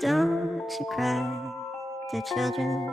Don't you cry, dear children.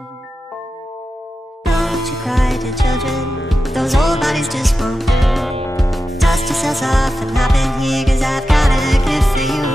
Don't you cry, dear children. Those old bodies just won't do. Dust yourselves off and hop in here, cause I've got a gift for you.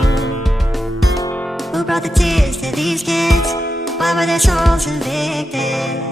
Who brought the tears to these kids? Why were their souls evicted?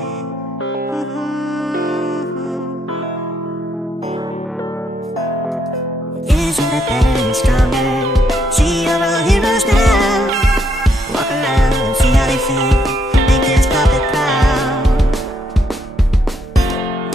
Isn't that better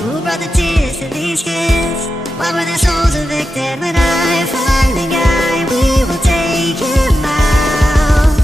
Who brought the tears to these kids? Why were their souls evicted? When I find the guy, we will take him out.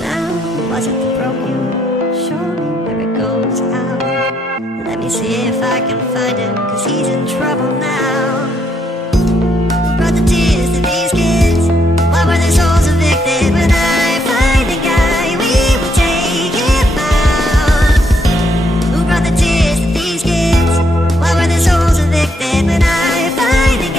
Now, was broken? There it goes out. Let me see if I can find him, cause he's in trouble now.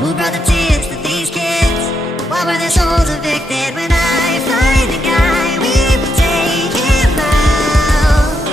Who brought the tears to these kids? Why were their souls evicted? When I find the guy, we will take him out.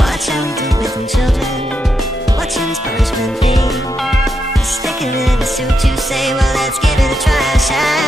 What shall we do with them children? What should his punishment be? Stick him in a suit, you say, well, let's give it a try, shall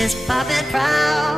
This puppet proud.